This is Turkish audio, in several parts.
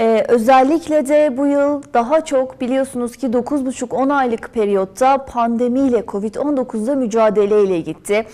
Ee, özellikle de bu yıl daha çok biliyorsunuz ki 9,5-10 aylık periyotta pandemiyle Covid-19'la mücadeleyle gitti.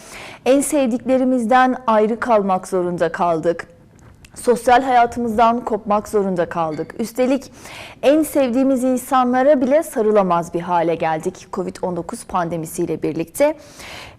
En sevdiklerimizden ayrı kalmak zorunda kaldık. Sosyal hayatımızdan kopmak zorunda kaldık. Üstelik en sevdiğimiz insanlara bile sarılamaz bir hale geldik Covid-19 pandemisiyle birlikte.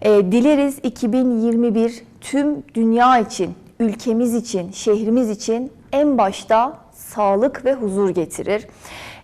Ee, dileriz 2021 tüm dünya için, ülkemiz için, şehrimiz için en başta sağlık ve huzur getirir.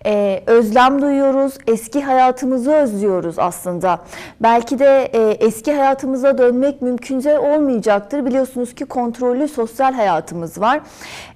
Ee, özlem duyuyoruz, eski hayatımızı özlüyoruz aslında. Belki de e, eski hayatımıza dönmek mümkünce olmayacaktır. Biliyorsunuz ki kontrollü sosyal hayatımız var.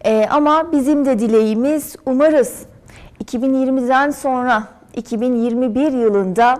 Ee, ama bizim de dileğimiz umarız 2020'den sonra 2021 yılında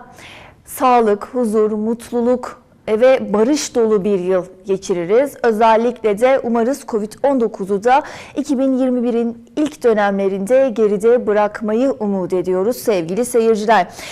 sağlık, huzur, mutluluk ve barış dolu bir yıl geçiririz. Özellikle de umarız Covid-19'u da 2021'in ilk dönemlerinde geride bırakmayı umut ediyoruz sevgili seyirciler.